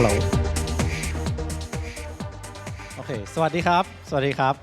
ฮัลโหลโอเค สวัสดีครับ สวัสดีครับ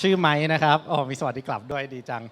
ชื่อไม้นะครับอ๋อมีสวัสดีกลับด้วยดีจัง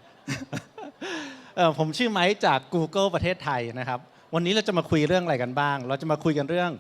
เอ่อผมชื่อไม้จาก Google ประเทศไทยนะครับ วันนี้เราจะมาคุยเรื่องอะไรกันบ้าง เราจะมาคุยกันเรื่อง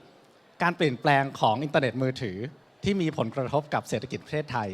การเปลี่ยนแปลงของอินเทอร์เน็ตมือถือ ที่มีผลกระทบกับเศรษฐกิจประเทศไทย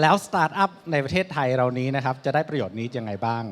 แล้วสตาร์ทอัพในประเทศไทยเรานี้นะครับ จะได้ประโยชน์นี้ยังไงบ้าง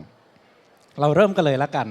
เราเริ่มกันเลยแล้วกัน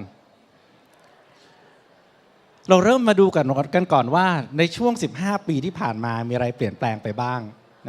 เราเริ่มมาดูกันกันก่อนว่าในช่วง 15 ปีที่ผ่านมามีอะไรเปลี่ยนแปลงไปบ้าง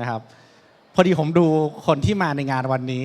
นะครับ พอดีผมดูคนที่มาในงานวันนี้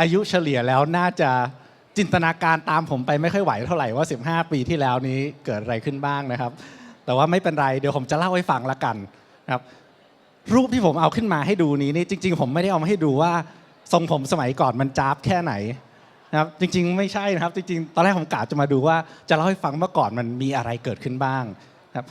อายุเฉลี่ยแล้วน่าจะจินตนาการตามผมไปไม่ค่อยไหวเท่าไหร่ว่า 15 ปีที่แล้วนี้เกิดอะไรขึ้นบ้างนะครับ แต่ว่าไม่เป็นไรเดี๋ยวผมจะเล่าให้ฟังละกันนะครับรูปที่ผมเอาขึ้นมาให้ดูนี้นี่จริง ๆ ผมไม่ได้เอามาให้ดูว่าทรงผมสมัยก่อนมันจ้าบแค่ไหน นะครับจริงๆ ไม่ใช่นะครับจริงๆ ตอนแรกผมกะจะมาดูว่าจะเล่าให้ฟังเมื่อก่อนมันมีอะไรเกิดขึ้นบ้างครับ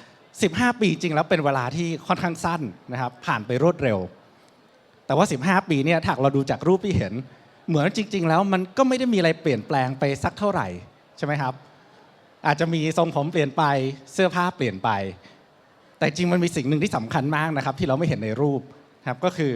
15 ปีจริงแล้วเป็นเวลาที่ค่อนข้างสั้นนะครับผ่านไปรวดเร็ว แต่ว่า 15 ปีเนี่ยถ้าเราดูจากรูปที่เห็น เหมือนจริง ๆ แล้วมันก็ไม่ได้มีอะไรเปลี่ยนแปลงไปสักเท่าไหร่ใช่ไหมครับ อาจจะมีทรงผมเปลี่ยนไปเสื้อผ้าเปลี่ยนไป แต่จริงมันมีสิ่งหนึ่งที่สำคัญมากนะครับที่เราไม่เห็นในรูปครับก็คือ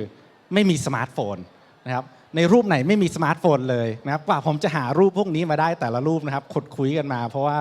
ไม่มีสมาร์ทโฟนนะครับ ในรูปไหนไม่มีสมาร์ทโฟนเลยนะครับกว่าผมจะหารูปพวกนี้มาได้แต่ละรูปนะครับขุดคุยกันมา เพราะว่า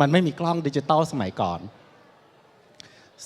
มันไม่มีกล้องดิจิตอลสมัยก่อน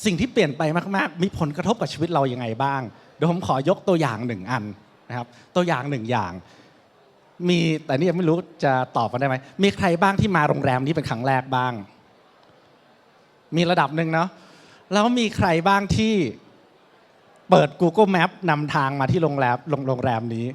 สิ่งที่เปลี่ยนไปมาก ๆ มีผลกระทบกับชีวิตเรายังไงบ้างเดี๋ยวผมขอยกตัวอย่างหนึ่งอันนะครับ ตัวอย่างหนึ่งอย่าง มีแต่นี่ยังไม่รู้จะตอบกันได้ไหมมีใครบ้างที่มาโรงแรมนี้เป็นครั้งแรกบ้าง มีระดับหนึ่งเนาะแล้วมีใครบ้างที่เปิด Google Map นำทางมาที่โรงแรมโรงโรงแรมนี้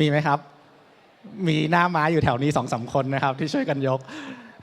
มีไหมครับ มีหน้าม้าอยู่แถวนี้สองสามคนนะครับ ที่ช่วยกันยก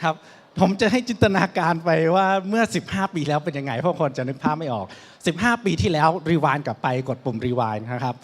ครับ ผมจะให้จินตนาการไปว่าเมื่อ 15 ปีแล้วเป็นยังไงพราะคนจะนึกภาพไม่ออก 15 ปีที่แล้วรีวายกลับไปกดปุ่มรีวายนะครับ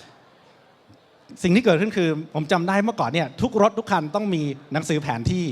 สิ่งที่เกิดขึ้นคือ ผมจำได้เมื่อก่อนเนี่ยทุกรถทุกคันต้องมีหนังสือแผนที่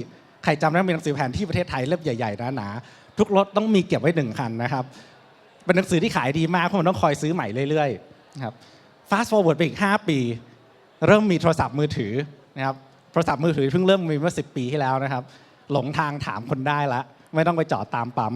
ใครจำได้มีหนังสือแผนที่ประเทศไทยเล่มใหญ่ๆหนาๆทุกรถต้องมีเก็บไว้หนึ่งคันนะครับเป็นหนังสือที่ขายดีมากเพราะมันต้องคอยซื้อใหม่เรื่อยๆนะครับ fast forward ไปอีก 5 ปี เริ่มมีโทรศัพท์มือถือนะครับโทรศัพท์มือถือเพิ่งเริ่มมีเมื่อ 10 ปีที่แล้วนะครับ หลงทางถามคนได้ละไม่ต้องไปจอดตามปั๊ม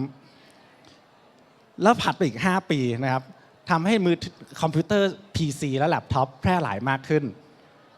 แล้วผัดไปอีก 5 ปีนะครับทำให้มือคอมพิวเตอร์ PC และแล็ปท็อปแพร่หลายมากขึ้น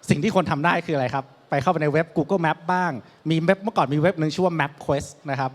สิ่งที่คนทำได้คืออะไรครับ ไปเข้าไปในเว็บ Google Map บ้าง มีเว็บเมื่อก่อนมีเว็บหนึ่งชื่อว่า MapQuest นะครับ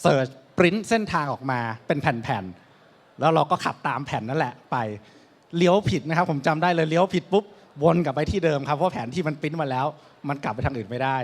เสิร์ชปริ้นเส้นทางออกมาเป็นแผ่นๆแล้วเราก็ขับตามแผ่นนั่นแหละไปเลี้ยวผิดนะครับ ผมจำได้เลยเลี้ยวผิดปุ๊บ วนกลับไปที่เดิมครับเพราะแผนที่มันปริ้นมาแล้ว มันกลับไปทางอื่นไม่ได้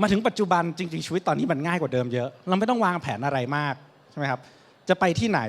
มาถึงปัจจุบันจริงๆชีวิตตอนนี้มันง่ายกว่าเดิมเยอะ เราไม่ต้องวางแผนอะไรมากใช่ไหมครับจะไปที่ไหน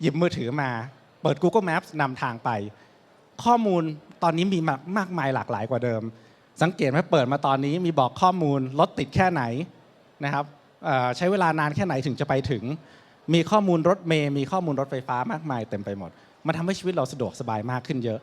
หยิบมือถือมา เปิด Google Maps นำทางไป ข้อมูลตอนนี้มีมากมายหลากหลายกว่าเดิม สังเกตไหมเปิดมาตอนนี้มีบอกข้อมูลรถติดแค่ไหนนะครับใช้เวลานานแค่ไหนถึงจะไปถึง มีข้อมูลรถเมย์มีข้อมูลรถไฟฟ้ามากมายเต็มไปหมด มันทำให้ชีวิตเราสะดวกสบายมากขึ้นเยอะ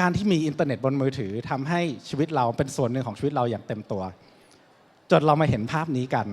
การที่มีอินเทอร์เน็ตบนมือถือทำให้ชีวิตเราเป็นส่วนหนึ่งของชีวิตเราอย่างเต็มตัว จนเรามาเห็นภาพนี้กัน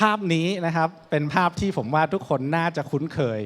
ภาพนี้นะครับเป็นภาพที่ผมว่าทุกคนน่าจะคุ้นเคย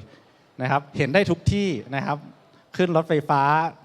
นะครับเห็นได้ทุกที่นะครับ ขึ้นรถไฟฟ้า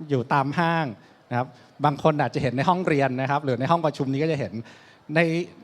อยู่ตามห้างนะครับบางคนอาจจะเห็นในห้องเรียนนะครับ หรือในห้องประชุมนี้ก็จะเห็นใน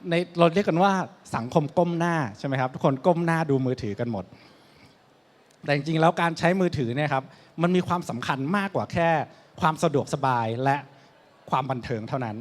ในเราเรียกกันว่าสังคมก้มหน้าใช่ไหมครับทุกคนก้มหน้าดูมือถือกันหมด แต่จริงๆแล้วการใช้มือถือเนี่ยครับมันมีความสำคัญมากกว่าแค่ความสะดวกสบายและความบันเทิงเท่านั้น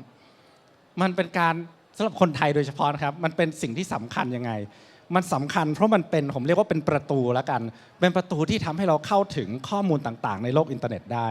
มันเป็นการสำหรับคนไทยโดยเฉพาะนะครับ มันเป็นสิ่งที่สำคัญยังไง มันสำคัญเพราะมันเป็นผมเรียกว่าเป็นประตูแล้วกัน เป็นประตูที่ทำให้เราเข้าถึงข้อมูลต่างๆ ในโลกอินเทอร์เน็ตได้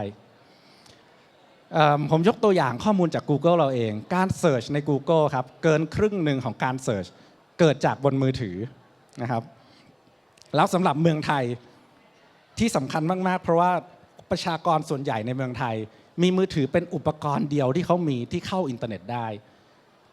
ผมยกตัวอย่างข้อมูลจาก Google เราเอง การเสิร์ชใน Google ครับ เกินครึ่งหนึ่งของการเสิร์ชเกิดจากบนมือถือนะครับ แล้วสำหรับเมืองไทย ที่สำคัญมาก ๆ เพราะว่าประชากรส่วนใหญ่ในเมืองไทย มีมือถือเป็นอุปกรณ์เดียวที่เขามีที่เข้าอินเทอร์เน็ตได้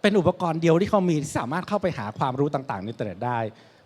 เป็นอุปกรณ์เดียวที่เขามีที่สามารถเข้าไปหาความรู้ต่างๆในอินเทอร์เน็ตได้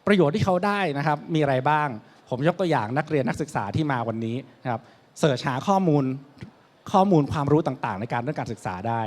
ประโยชน์ที่เขาได้นะครับมีอะไรบ้าง ผมยกตัวอย่างนักเรียนนักศึกษาที่มาวันนี้นะครับเสิร์ชหาข้อมูลข้อมูลความรู้ต่างๆ ในการเรื่องการศึกษาได้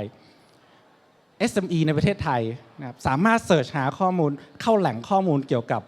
SME ในประเทศไทยนะครับสามารถเสิร์ชหาข้อมูลเข้าแหล่งข้อมูลเกี่ยวกับ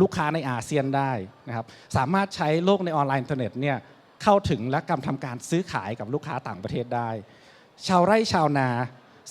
ลูกค้าในอาเซียนได้นะครับสามารถใช้โลกในออนไลน์อินเทอร์เน็ตเนี่ยเข้าถึงและกำทำการซื้อขายกับลูกค้าต่างประเทศได้ ชาวไร่ชาวนา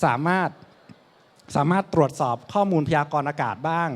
สามารถสามารถตรวจสอบข้อมูลพยากรณ์อากาศบ้าง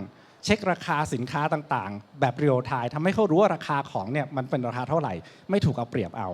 เช็คราคาสินค้าต่างๆ แบบเรียลไทม์ทำให้เขารู้ว่าราคาของเนี่ยมันเป็นราคาเท่าไหร่ ไม่ถูกเอาเปรียบเอา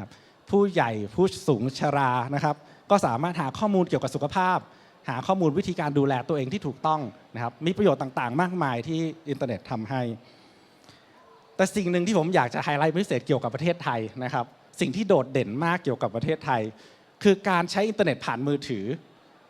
ครับผู้ใหญ่ผู้สูงชรานะครับ ก็สามารถหาข้อมูลเกี่ยวกับสุขภาพ หาข้อมูลวิธีการดูแลตัวเองที่ถูกต้องนะครับมีประโยชน์ต่างๆ มากมายที่อินเทอร์เน็ตทำให้ แต่สิ่งหนึ่งที่ผมอยากจะไฮไลท์พิเศษเกี่ยวกับประเทศไทยนะครับ สิ่งที่โดดเด่นมากเกี่ยวกับประเทศไทย คือการใช้อินเทอร์เน็ตผ่านมือถือ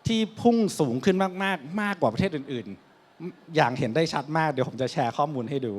ที่พุ่งสูงขึ้นมากๆ มากกว่าประเทศอื่นๆ อย่างเห็นได้ชัดมากเดี๋ยวผมจะแชร์ข้อมูลให้ดู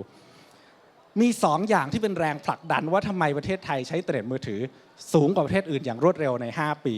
มีสองอย่างที่เป็นแรงผลักดันว่าทำไมประเทศไทยใช้อินเทอร์เน็ตมือถือ สูงกว่าประเทศอื่นอย่างรวดเร็วใน 5 ปี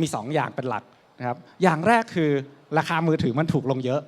มี 2 อย่างเป็นหลัก นะครับอย่างแรกคือราคามือถือมันถูกลงเยอะ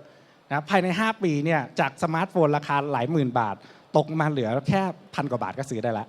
นะครับภายใน 5 ปีเนี่ยจากสมาร์ทโฟนราคาหลายหมื่นบาท ตกมาเหลือแค่พันกว่าบาทก็ซื้อได้ล้ว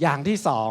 อย่างที่สอง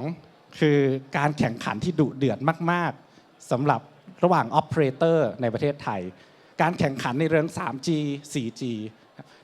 คือการแข่งขันที่ดุเดือดมาก ๆสำหรับระหว่าง Operator ในประเทศไทย การแข่งขันในเรื่อง 3G 4G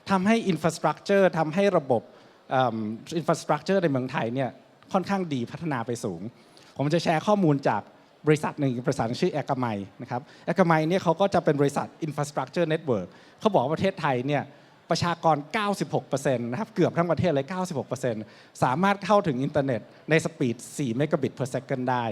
ทำให้ Infrastructure ทำให้ระบบอิ่ม Infrastructure ในเมืองไทยเนี่ยค่อนข้างดีพัฒนาไปสูง ผมจะแชร์ข้อมูลจาก บริษัทหนึ่งบริษัทชื่อแอกไมนะครับแอกไมเนี่ยเขาก็จะเป็นบริษัท Infrastructure Network เขาบอกประเทศไทยเนี่ยประชากร 96%นะครับเกือบทั้งประเทศเลย 96%สามารถเข้าถึงอินเทอร์เน็ตในสปีด 4 เมกะบิต per second ได้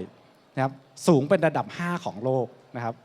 นะครับสูงเป็นระดับ 5 ของโลกนะครับ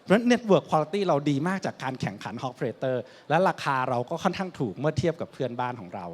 เพราะฉะนั้น Network Quality เราดีมากจากการแข่งขัน Operator และราคาเราก็ค่อนข้างถูกเมื่อเทียบกับเพื่อนบ้านของเรา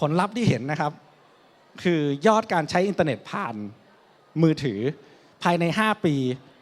ผลลัพธ์ที่เห็นนะครับ คือยอดการใช้อินเทอร์เน็ตผ่าน มือถือภายใน 5 ปี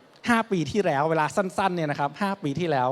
5 ปีที่แล้วเวลาสั้นๆเนี่ยนะครับ5ปีที่แล้ว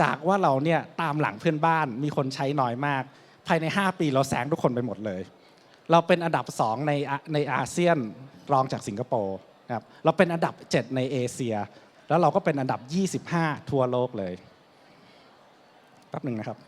จากว่าเราเนี่ยตามหลังเพื่อนบ้านมีคนใช้น้อยมาก ภายใน 5 ปีเราแซงทุกคนไปหมดเลย เราเป็นอันดับ 2 ในในอาเซียนรองจากสิงคโปร์นะครับเราเป็นอันดับ 7 ในเอเชีย แล้วเราก็เป็นอันดับ 25 ทั่วโลกเลยแป๊บหนึ่งนะครับ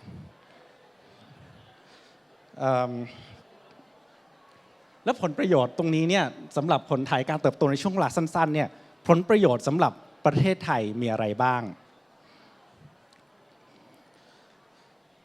แล้วผลประโยชน์ตรงนี้เนี่ยสำหรับคนไทยการเติบโตในช่วงเวลาสั้นๆเนี่ยผลประโยชน์สำหรับประเทศไทยมีอะไรบ้าง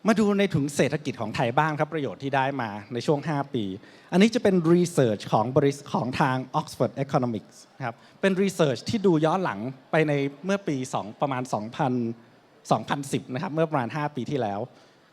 มาดูในถุงเศรษฐกิจของไทยบ้างครับประโยชน์ที่ได้มาในช่วง 5 ปี อันนี้จะเป็นรีเสิร์ชของบริษัทของทาง Oxford Economics ครับเป็นรีเสิร์ชที่ดูย้อนหลังไปในเมื่อปี 2 ประมาณ 2000 2010 นะครับเมื่อประมาณ 5 ปีที่แล้ว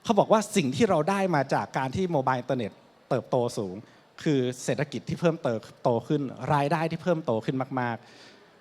เขาบอกว่าสิ่งที่เราได้มาจากการที่โมบายอินเทอร์เน็ตเติบโตสูง คือเศรษฐกิจที่เพิ่มเติบโตขึ้น รายได้ที่เพิ่มโตขึ้นมาก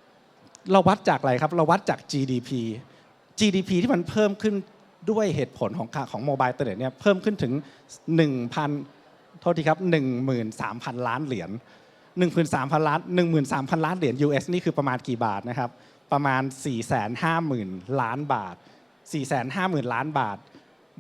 ๆ เราวัดจากอะไรครับ เราวัดจาก GDP GDP ที่มันเพิ่มขึ้นด้วยเหตุผลของของโมบายเทอร์เน็ตเนี่ยเพิ่มขึ้นถึง 1,000 โทษทีครับ 13,000 ล้านเหรียญ13,000 ล้าน 13,000 ล้านเหรียญ US นี่คือประมาณกี่บาทนะครับ ประมาณ 450,000 ล้านบาท 450,000 ล้านบาท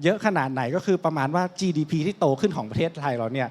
เยอะขนาดไหนก็คือประมาณว่า GDP ที่โตขึ้นของประเทศไทยเราเนี่ย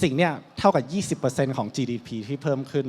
สิ่งเนี่ยเท่ากับ 20%ของ GDP ที่เพิ่มขึ้น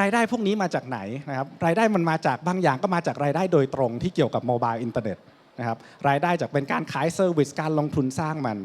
รายได้พวกนี้มาจากไหนนะครับรายได้มันมาจากบางอย่างก็มาจากรายได้โดยตรงที่เกี่ยวกับโมบายอินเทอร์เน็ตนะครับรายได้จากเป็นการขายเซอร์วิสการลงทุนสร้างมัน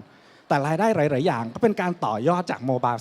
แต่รายได้หลาย ๆ อย่างก็เป็นการต่อยอดจากโมบาย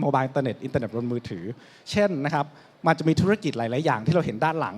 โมบายอินเทอร์เน็ตอินเทอร์เน็ตบนมือถือ เช่นนะครับมันจะมีธุรกิจหลาย ๆ อย่างที่เราเห็นด้านหลัง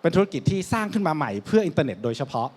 เป็นธุรกิจที่สร้างขึ้นมาใหม่เพื่ออินเทอร์เน็ตโดยเฉพาะ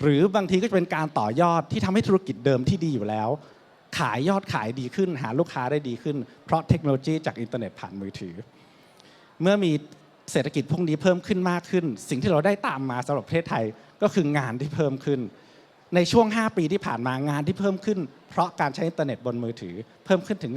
หรือบางทีก็จะเป็นการต่อยอดที่ทำให้ธุรกิจเดิมที่ดีอยู่แล้ว ขายยอดขายดีขึ้น หาลูกค้าได้ดีขึ้น เพราะเทคโนโลยีจากอินเทอร์เน็ตผ่านมือถือ เมื่อมีเศรษฐกิจพวกนี้เพิ่มขึ้นมากขึ้น สิ่งที่เราได้ตามมาสำหรับประเทศไทยก็คืองานที่เพิ่มขึ้น ในช่วง 5 ปีที่ผ่านมางานที่เพิ่มขึ้น เพราะการใช้อินเทอร์เน็ตบนมือถือ เพิ่มขึ้นถึง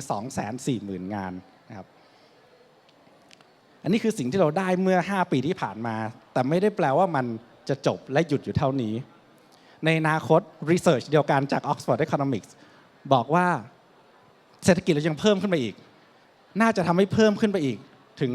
240,000 งานนะครับอันนี้คือสิ่งที่เราได้เมื่อ 5 ปีที่ผ่านมา แต่ไม่ได้แปลว่ามันจะจบและหยุดอยู่เท่านี้ ในอนาคตรีเสิร์ชเดียวกันจาก Oxford Economics บอกว่าเศรษฐกิจเรายังเพิ่มขึ้นไปอีก น่าจะทำให้เพิ่มขึ้นไปอีกถึง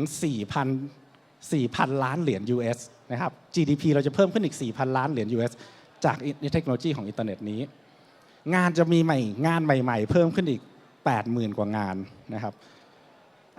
4,000 4,000 ล้านเหรียญ US นะครับ GDP เราจะเพิ่มขึ้นอีก 4,000 ล้านเหรียญ US จากเทคโนโลยีของอินเทอร์เน็ตนี้ งานจะมีใหม่งานใหม่ ๆ เพิ่มขึ้นอีก 80,000 กว่างานนะครับ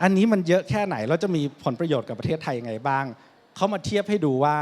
อันนี้มันเยอะแค่ไหนแล้วจะมีผลประโยชน์กับประเทศไทยยังไงบ้าง เขามาเทียบให้ดูว่า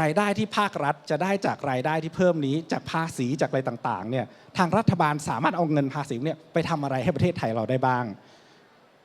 รายได้ที่ภาครัฐจะได้จากรายได้ที่เพิ่มนี้จากภาษีจากอะไรต่างๆเนี่ยทางรัฐบาลสามารถเอาเงินภาษีเนี่ยไปทำอะไรให้ประเทศไทยเราได้บ้าง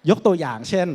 ยกตัวอย่าง เช่น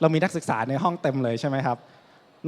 เรามีนักศึกษาในห้องเต็มเลยใช่ไหมครับ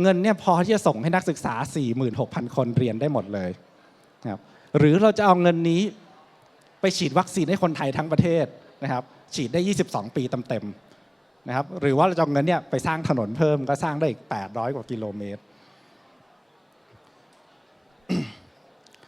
เงินเนี่ยพอที่จะส่งให้นักศึกษา 46,000 คนเรียนได้หมดเลยนะครับหรือเราจะเอาเงินนี้ไปฉีดวัคซีนให้คนไทยทั้งประเทศนะครับฉีดได้ 22 ปีเต็มๆนะครับหรือว่าเราจะเอาเงินเนี่ยไปสร้างถนนเพิ่มก็สร้างได้อีก 800 กว่ากิโลเมตร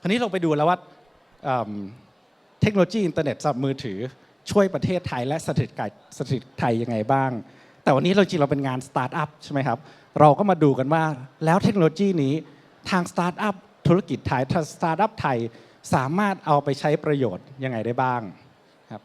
ราวนี้เราไปดูแล้วว่าเทคโนโลยีอินเทอร์เน็ตสำหรับมือถือช่วยประเทศไทยและเศรษฐกิจเศรษฐกิจไทยยังไงบ้าง แต่วันนี้เราจริงเราเป็นงานสตาร์ทอัพใช่ไหมครับ เราก็มาดูกันว่าแล้วเทคโนโลยีนี้ทางสตาร์ทอัพธุรกิจไทยสตาร์ทอัพไทยสามารถเอาไปใช้ประโยชน์ยังไงได้บ้างครับ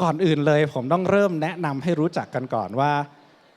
ก่อนอื่นเลยผมต้องเริ่มแนะนำให้รู้จักกันก่อนว่า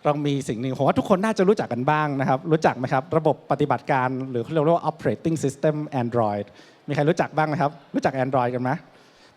เรามีสิ่งหนึ่งผมว่าทุกคนน่าจะรู้จักกันบ้างนะครับ รู้จักไหมครับ ระบบปฏิบัติการหรือเขาเรียกว่า operating system Android มีใครรู้จักบ้างไหมครับ รู้จัก Android กันไหม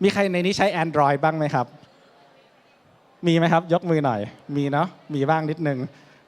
มีใครในนี้ใช้ Android บ้างไหมครับ มีไหมครับ ยกมือหน่อย มีเนาะมีบ้างนิดนึง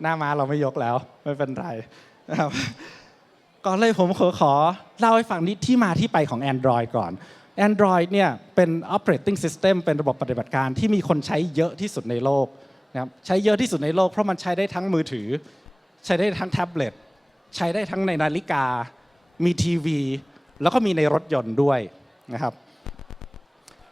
หน้ามาเราไม่ยกแล้ว ไม่เป็นไรนะครับก่อนเลยผมขอขอเล่าให้ฟังนิดที่มาที่ไปของ Android ก่อน Android เนี่ยเป็น operating system เป็นระบบปฏิบัติการที่มีคนใช้เยอะที่สุดในโลก นะครับใช้เยอะที่สุดในโลก เพราะมันใช้ได้ทั้งมือถือ ใช้ได้ทั้งแท็บเล็ตใช้ได้ทั้งในนาฬิกา มีทีวี แล้วก็มีในรถยนต์ด้วยนะครับ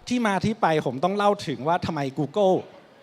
ที่มาที่ไปผมต้องเล่าถึงว่าทำไม Google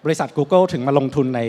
บริษัท Google ถึงมาลงทุนใน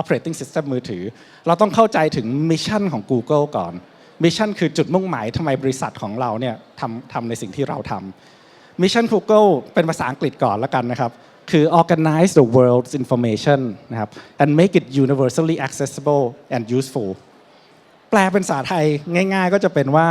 operating system มือถือ เราต้องเข้าใจถึงมิชชั่นของ Google ก่อนมิชชั่นคือจุดมุ่งหมายทำไมบริษัทของเราเนี่ยทำทำในสิ่งที่เราทำมิชชั่น Google เป็นภาษาอังกฤษก่อนแล้วกันนะครับ คือ organize the world's information นะครับ and make it universally accessible and useful แปลเป็นภาษาไทยง่าย ๆ ก็จะเป็นว่า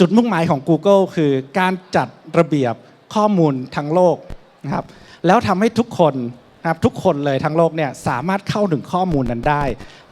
จุดมุ่งหมายของ Google คือการจัดระเบียบข้อมูลทั้งโลกนะครับแล้วทำให้ทุกคนนะครับทุกคนเลยทั้งโลกเนี่ยสามารถเข้าถึงข้อมูลนั้นได้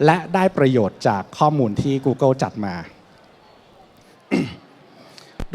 และได้ประโยชน์จากข้อมูลที่ Google จัดมา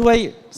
ด้วย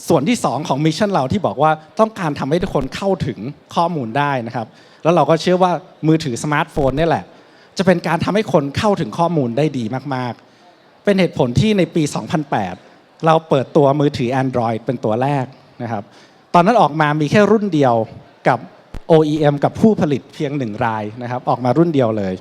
ส่วนที่ 2 ของมิชชั่นเราที่บอกว่าต้องการทำให้ทุกคนเข้าถึงข้อมูลได้นะครับ แล้วเราก็เชื่อว่ามือถือสมาร์ทโฟนนี่แหละ จะเป็นการทำให้คนเข้าถึงข้อมูลได้ดีมากๆ เป็นเหตุผลที่ในปี 2008 เราเปิดตัวมือถือ Android เป็นตัวแรกนะครับ ตอนนั้นออกมามีแค่รุ่นเดียวกับ OEM กับผู้ผลิตเพียงหนึ่งรายนะครับ ออกมารุ่นเดียวเลย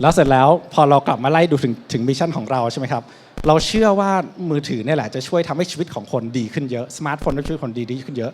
แล้วเสร็จแล้วพอเรากลับมาไล่ดูถึงถึงมิชชั่นของเราใช่ไหมครับ เราเชื่อว่ามือถือเนี่ยแหละจะช่วยทำให้ชีวิตของคนดีขึ้นเยอะสมาร์ทโฟนจะช่วยคนดีดีขึ้นเยอะ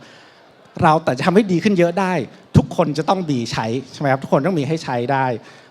เราแต่จะทำให้ดีขึ้นเยอะได้ ทุกคนจะต้องมีใช้ใช่ไหมครับทุกคนต้องมีให้ใช้ได้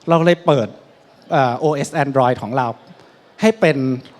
เราเลยเปิดเอ่อ OS Android ของเรา ให้เป็น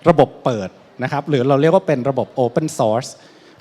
ระบบเปิดนะครับหรือเราเรียกว่าเป็นระบบ Open Source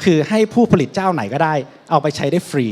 คือให้ผู้ผลิตเจ้าไหนก็ได้ เอาไปใช้ได้ฟรี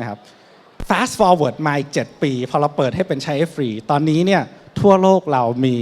นะครับ fast forward มาอีก7ปี พอเราเปิดให้เป็นใช้ฟรี ตอนนี้เนี่ยทั่วโลกเรามี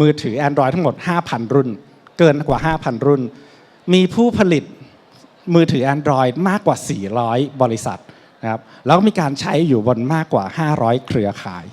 มือถือ Android ทั้งหมด 5,000 รุ่น เกินกว่า 5,000 รุ่น มีผู้ผลิตมือถือ Android มากกว่า 400 บริษัทนะครับแล้วก็มีการใช้อยู่บนมากกว่า 500 เครือข่าย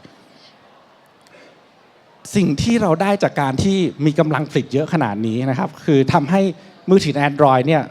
สิ่งที่เราได้จากการที่มีกำลังผลิตเยอะขนาดนี้นะครับ คือทำให้มือถือ Android เนี่ย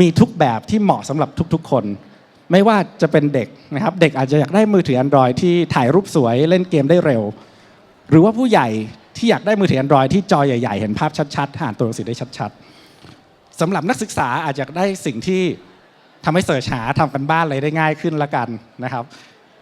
มีทุกแบบที่เหมาะสำหรับทุกๆคน ไม่ว่าจะเป็นเด็กนะครับ เด็กอาจจะอยากได้มือถือ Android ที่ถ่ายรูปสวยเล่นเกมได้เร็ว หรือว่าผู้ใหญ่ ที่อยากได้มือถือ Android ที่จอใหญ่ ๆ เห็นภาพชัดๆอ่านตัวหนังสือได้ชัดๆสำหรับนักศึกษาอาจจะได้สิ่งที่ทำให้เสิร์ชหาทำกันบ้านอะไรได้ง่ายขึ้นละกันนะครับ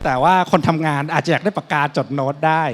แต่ว่าคนทำงานอาจจะอยากได้ปากกาจดโน้ตได้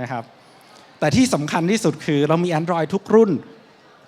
นะครับ แต่ที่สำคัญที่สุดคือเรามี Android ทุกรุ่น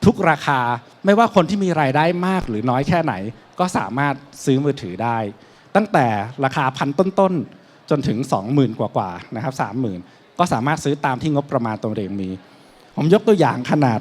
ทุกราคาไม่ว่าคนที่มีรายได้มากหรือน้อยแค่ไหน ก็สามารถซื้อมือถือได้ ตั้งแต่ราคาพันต้นๆจนถึง 20,000 กว่าๆนะครับ30,000 ก็สามารถซื้อตามที่งบประมาณตัวเองมี ผมยกตัวอย่างขนาด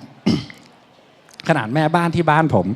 ขนาดแม่บ้านที่บ้านผม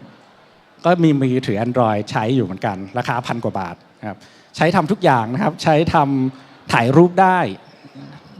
ก็มีมือถือ Android ใช้อยู่เหมือนกัน ราคาพันกว่าบาทครับใช้ทำทุกอย่างนะครับ ใช้ทำถ่ายรูปได้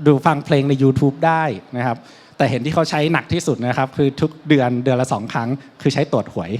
ดูฟังเพลงใน YouTube ได้นะครับ แต่เห็นที่เขาใช้หนักที่สุดนะครับ คือทุกเดือนเดือนละสองครั้ง คือใช้ตรวจหวย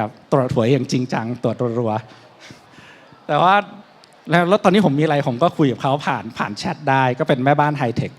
ครับตรวจหวยอย่างจริงจังตรวจรัวๆแต่ว่า แล้วแล้วตอนนี้ผมมีอะไรผมก็คุยกับเขาผ่านผ่านแชทได้ก็เป็นแม่บ้านไฮเทค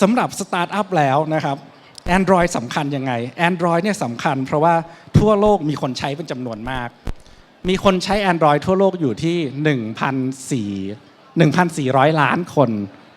สำหรับสตาร์ทอัพแล้วนะครับ Android สำคัญยังไง Android เนี่ยสำคัญ เพราะว่าทั่วโลกมีคนใช้เป็นจำนวนมาก มีคนใช้ Android ทั่วโลกอยู่ที่ 1,400 1,400 ล้านคน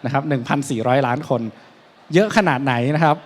นะครับ 1,400 ล้านคน เยอะขนาดไหนนะครับ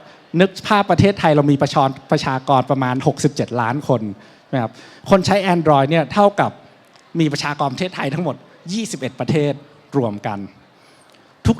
นึกภาพประเทศไทยเรามีประชากรประชากรประมาณ 67 ล้านคนนะครับคนใช้ Android เนี่ยเท่ากับมีประชากรประเทศไทยทั้งหมด 21 ประเทศรวมกัน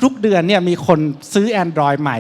ทุกๆเดือนเนี่ยมีคนซื้อ Android ใหม่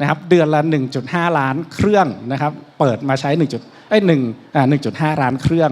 นะครับเดือนละ 1.5 ล้านเครื่องนะครับเปิดมาใช้ 1. ไอ้1อ่า1.5 ล้านเครื่อง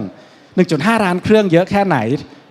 1.5 ล้านเครื่องเยอะแค่ไหน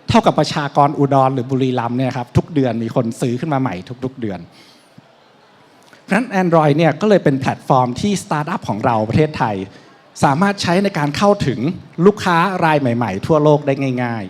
เท่ากับประชากรอุดรหรือบุรีรัมย์เนี่ยครับทุกเดือนมีคนซื้อขึ้นมาใหม่ทุก ๆ เดือน เพราะฉะนั้น Android เนี่ยก็เลยเป็นแพลตฟอร์มที่สตาร์ทอัพของเราประเทศไทย สามารถใช้ในการเข้าถึงลูกค้ารายใหม่ ๆ ทั่วโลกได้ง่าย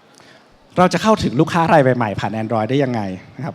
ๆ เราจะเข้าถึงลูกค้ารายใหม่ ๆ ผ่าน Android ได้ยังไงนะครับ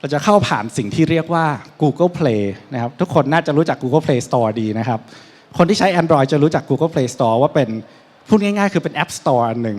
เราจะเข้าผ่านสิ่งที่เรียกว่า Google Play นะครับทุกคนน่าจะรู้จัก Google Play Store ดีนะครับ คนที่ใช้ Android จะรู้จัก Google Play Store ว่าเป็นพูดง่ายๆ คือเป็น App Store อันหนึ่ง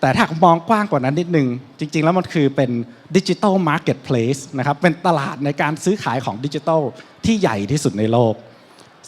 แต่ถ้ามองกว้างกว่านั้นนิดนึง จริง ๆ แล้วมันคือเป็นดิจิ t a ลมาร์เก็ตเพลสนะครับเป็นตลาดในการซื้อขายของดิจิทัลที่ใหญ่ที่สุดในโลก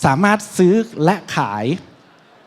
สามารถซื้อและขาย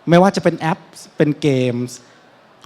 ไม่ว่าจะเป็นแอป เป็นเกมส์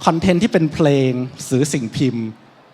คอนเทนต์ที่เป็นเพลงสื่อสิ่งพิมพ์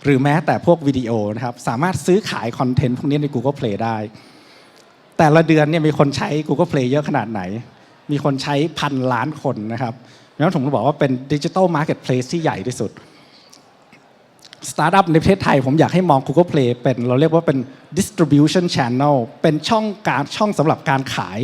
หรือแม้แต่พวกวิดีโอนะครับสามารถซื้อขายคอนเทนต์พวกนี้ใน Google Play ได้ แต่ละเดือนเนี่ยมีคนใช้ Google Play เยอะขนาดไหน มีคนใช้พันล้านคนนะครับ งั้นผมจะบอกว่าเป็นดิจิ t a ลมาร์เก็ตเพลสที่ใหญ่ที่สุดสตาร์ทอัพในประเทศไทย ผมอยากให้มอง Google Play เป็นเราเรียกว่าเป็น distribution channel เป็นช่องการช่องสำหรับการขาย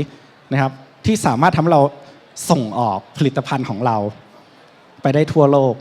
นะครับที่สามารถทำเราส่งออกผลิตภัณฑ์ของเรา ไปได้ทั่วโลก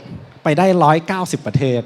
ไปได้ 190 ประเทศ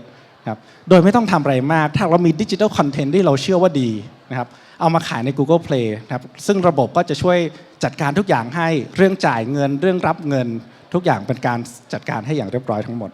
ครับโดยไม่ต้องทำอะไรมาก ถ้าเรามีดิจิทัลคอนเทนต์ที่เราเชื่อว่าดีนะครับเอามาขายใน Google Play นะครับซึ่งระบบก็จะช่วยจัดการทุกอย่างให้เรื่องจ่ายเงินเรื่องรับเงิน ทุกอย่างเป็นการจัดการให้อย่างเรียบร้อยทั้งหมด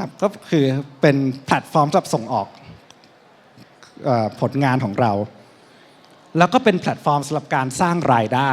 ครับก็คือเป็นแพลตฟอร์มสำหรับส่งออกอผลงานของเรา แล้วก็เป็นแพลตฟอร์มสำหรับการสร้างรายได้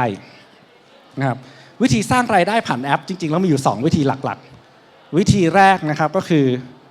นะครับวิธีสร้างรายได้ผ่านแอป จริงๆแล้วมีอยู่ 2 วิธีหลักๆ วิธีแรกนะครับก็คือ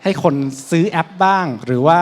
ให้คนซื้อแอปบ้าง หรือว่า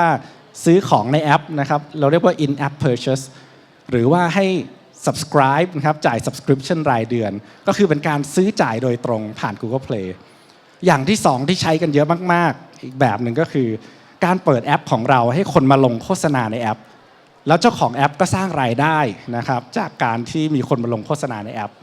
ซื้อของในแอปนะครับเราเรียกว่า in app purchase หรือว่าให้ subscribe นะครับจ่าย subscription รายเดือน ก็คือเป็นการซื้อจ่ายโดยตรงผ่าน Google Play อย่างที่สองที่ใช้กันเยอะมาก ๆ อีกแบบหนึ่งก็คือ การเปิดแอปของเราให้คนมาลงโฆษณาในแอป แล้วเจ้าของแอปก็สร้างรายได้นะครับจากการที่มีคนมาลงโฆษณาในแอป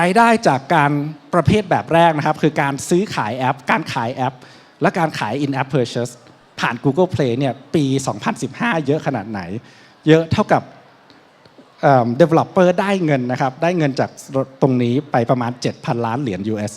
รายได้จากการประเภทแบบแรกนะครับ คือการซื้อขายแอป การขายแอป และการขาย in app purchase ผ่าน Google Play เนี่ยปี 2015 เยอะขนาดไหน เยอะเท่ากับ developer ได้เงินนะครับได้เงินจากตรงนี้ไปประมาณ 7,000 ล้านเหรียญ US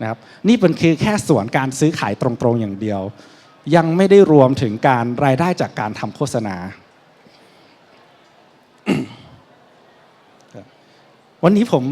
นะครับนี่เป็นคือแค่ส่วนการซื้อขายตรงๆอย่างเดียว ยังไม่ได้รวมถึงการรายได้จากการทำโฆษณา วันนี้ผม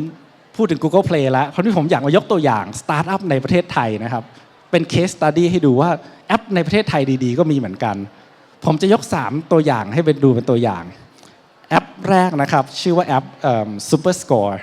พูดถึง Google Play แล้วคราวนี้ผมอยากมายกตัวอย่างสตาร์ทอัพในประเทศไทยนะครับ เป็นเคสตัดดี้ให้ดูว่าแอปในประเทศไทยดีๆ ก็มีเหมือนกัน ผมจะยก 3 ตัวอย่างให้เป็นดูเป็นตัวอย่าง แอปแรกนะครับ ชื่อว่าแอป Super Score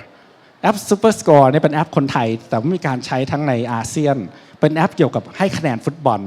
แอป Super Score เนี่ยเป็นแอปคนไทย แต่ว่ามีการใช้ทั้งในอาเซียน เป็นแอปเกี่ยวกับให้คะแนนฟุตบอล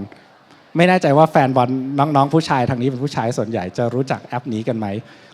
ไม่แน่ใจว่าแฟนบอลน้องๆ ผู้ชายทางนี้เป็นผู้ชายส่วนใหญ่จะรู้จักแอปนี้กันไหม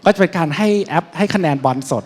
ก็จะเป็นการให้แอปให้คะแนนบอลสด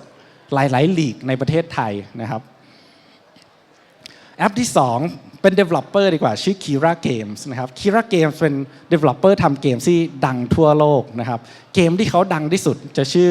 หลายๆลีกในประเทศไทยนะครับ แอปที่ 2 เป็น developer ดีกว่าชื่อ Kira Games นะครับ Kira Games เป็น developer ทำเกมที่ดังทั่วโลกนะครับ เกมที่เขาดังที่สุดจะชื่อ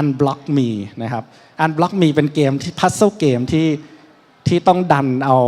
Unblock Me นะครับ Unblock Me เป็นเกมที่ puzzle เกมที่ที่ต้องดันเอา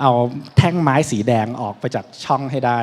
เอาแท่งไม้สีแดงออกไปจากช่องให้ได้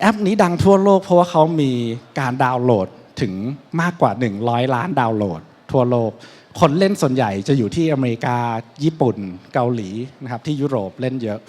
แอปนี้ดังทั่วโลกเพราะว่าเขามีการดาวน์โหลดถึงมากกว่า 100 ล้านดาวน์โหลดทั่วโลก คนเล่นส่วนใหญ่จะอยู่ที่อเมริกา ญี่ปุ่น เกาหลีนะครับที่ยุโรปเล่นเยอะ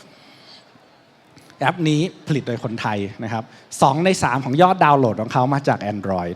แอปนี้ผลิตโดยคนไทยนะครับสองใน 3 ของยอดดาวน์โหลดของเขามาจาก Android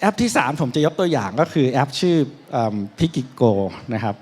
แอปที่ 3 ผมจะยกตัวอย่างก็คือแอปชื่อพิกิโกนะครับ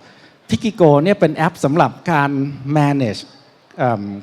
พิกิโกเนี่ยเป็นแอปสำหรับการ manage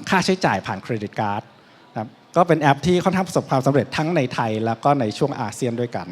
ค่าใช้จ่ายผ่านเครดิตการ์ดนะครับก็เป็นแอปที่ค่อนข้างประสบความสำเร็จทั้งในไทยแล้วก็ในช่วงอาเซียนด้วยกัน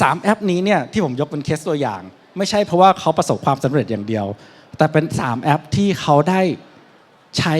สามแอปนี้เนี่ยที่ผมยกเป็นเคสตัวอย่าง ไม่ใช่เพราะว่าเขาประสบความสำเร็จอย่างเดียว แต่เป็น 3 แอปที่เขาได้ใช้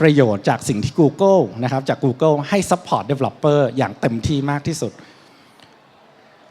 ประโยชน์จากสิ่งที่ Google นะครับจาก Google ให้ support developer อย่างเต็มที่มากที่สุด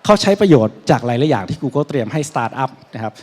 เขาใช้ประโยชน์จากหลายๆอย่างที่ Google เตรียมให้สตาร์ทอัพนะครับ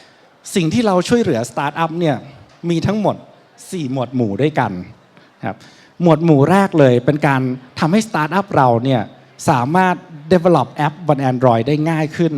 สิ่งที่เราช่วยเหลือสตาร์ทอัพเนี่ยมีทั้งหมด 4 หมวดหมู่ด้วยกันครับหมวดหมู่แรกเลยเป็นการทำให้สตาร์ทอัพเราเนี่ย สามารถ develop แอปบน Android ได้ง่ายขึ้น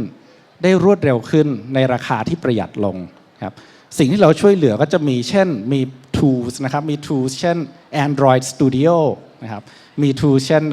ได้รวดเร็วขึ้นในราคาที่ประหยัดลงครับสิ่งที่เราช่วยเหลือก็จะมีเช่นมี tools นะครับมี tools เช่น Android Studio นะครับมี tools เช่น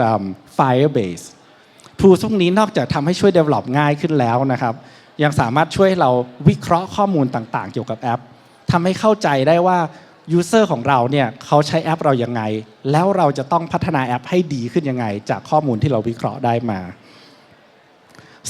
Firebase tools พวกนี้นอกจากทำให้ช่วย develop ง่ายขึ้นแล้วนะครับยังสามารถช่วยเราวิเคราะห์ข้อมูลต่างๆ เกี่ยวกับแอปทำให้เข้าใจได้ว่า ยูเซอร์ของเราเนี่ยเขาใช้แอปเรายังไง แล้วเราจะต้องพัฒนาแอปให้ดีขึ้นยังไง จากข้อมูลที่เราวิเคราะห์ได้มา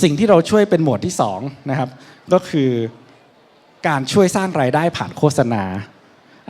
สิ่งที่เราช่วยเป็นหมวดที่2นะครับก็คือการช่วยสร้างรายได้ผ่านโฆษณา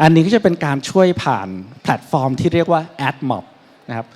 อันนี้ก็จะเป็นการช่วยผ่านแพลตฟอร์มที่เรียกว่า AdMob นะครับ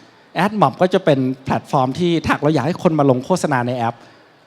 AdMob ก็จะเป็นแพลตฟอร์มที่ถ้าหากเราอยากให้คนมาลงโฆษณาในแอป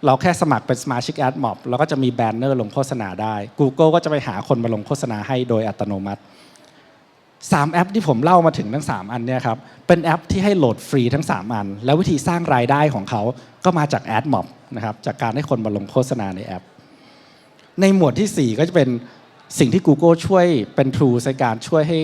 เราแค่สมัครเป็นสมาชิก AdMob แล้วก็จะมีแบนเนอร์ลงโฆษณาได้ Google ก็จะไปหาคนมาลงโฆษณาให้โดยอัตโนมัติ 3 แอปที่ผมเล่ามาถึงทั้ง 3 อันเนี่ยครับเป็นแอปที่ให้โหลดฟรีทั้ง 3 อัน แล้ววิธีสร้างรายได้ของเขาก็มาจาก AdMob นะครับจากการให้คนมาลงโฆษณาในแอป ในหมวดที่ 4 ก็จะเป็นสิ่งที่ Google ช่วยเป็น tools ในการช่วยให้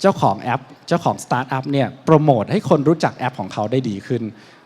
เจ้าของแอป เจ้าของสตาร์ทอัพเนี่ยโปรโมทให้คนรู้จักแอปของเขาได้ดีขึ้น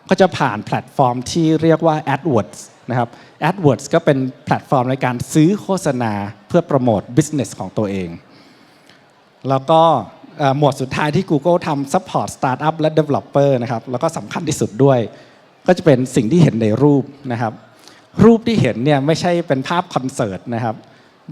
ก็จะผ่านแพลตฟอร์มที่เรียกว่า AdWords นะครับ AdWords ก็เป็นแพลตฟอร์มในการซื้อโฆษณาเพื่อโปรโมท business ของตัวเอง แล้วก็หมวดสุดท้ายที่ Google ทำ support startup และ developer นะครับ แล้วก็สำคัญที่สุดด้วย ก็จะเป็นสิ่งที่เห็นในรูปนะครับ รูปที่เห็นเนี่ยไม่ใช่เป็นภาพคอนเสิร์ตนะครับ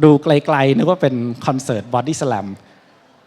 ดูไกลๆนึกว่าเป็นคอนเสิร์ต body slam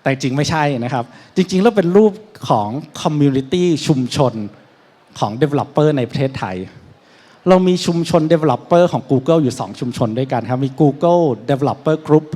แต่จริงไม่ใช่นะครับ จริงๆ แล้วเป็นรูปของ community ชุมชนของ developer ในประเทศไทย เรามีชุมชน developer ของ Google อยู่ 2 ชุมชนด้วยกันครับ มี Google Developer Group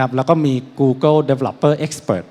นะครับแล้วก็มี Google Developer Expert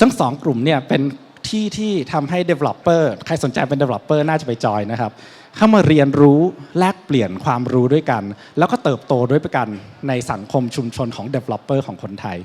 ทั้งสองกลุ่มเนี่ยเป็นที่ที่ทำให้ developer ใครสนใจเป็น developer น่าจะไปจอยนะครับ เข้ามาเรียนรู้แลกเปลี่ยนความรู้ด้วยกัน แล้วก็เติบโตด้วยกันในสังคมชุมชนของ developer ของคนไทย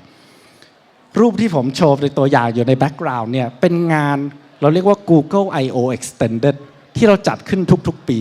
รูปที่ผมโชว์ในตัวอย่างอยู่ในแบ็กกราวน์เนี่ยเป็นงานเราเรียกว่า Google I/O Extended ที่เราจัดขึ้นทุกๆ ปี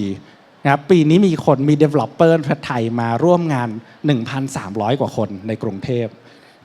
นะครับปีนี้มีคนมี Developer ประเทศไทยมาร่วมงาน 1,300 กว่าคนในกรุงเทพ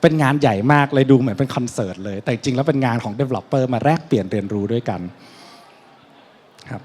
เป็นงานใหญ่มากเลยดูเหมือนเป็นคอนเสิร์ตเลย แต่จริงแล้วเป็นงานของ Developer มาแลกเปลี่ยนเรียนรู้ด้วยกันครับ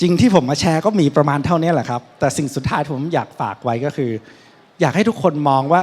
จริงที่ผมมาแชร์ก็มีประมาณเท่านี้แหละครับ แต่สิ่งสุดท้ายที่ผมอยากฝากไว้ก็คือ อยากให้ทุกคนมองว่า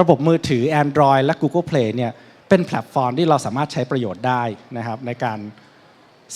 ระบบมือถือ Android และ Google Play เนี่ยเป็นแพลตฟอร์มที่เราสามารถใช้ประโยชน์ได้นะครับในการ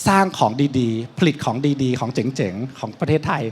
สร้างของดีๆ ผลิตของดีๆ ของเจ๋งๆ ของประเทศไทย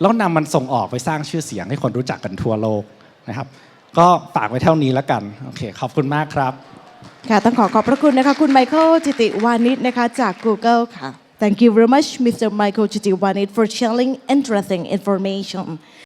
แล้วนำมันส่งออกไปสร้างชื่อเสียงให้คนรู้จักกันทั่วโลกนะครับ ก็ฝากไว้เท่านี้แล้วกัน โอเค ขอบคุณมากครับ ค่ะ ต้องขอขอบพระคุณนะคะ คุณไมเคิลจิติวานิชนะคะจาก Google ค่ะ Thank you very much Mr. Michael Chitiwanit for sharing interesting information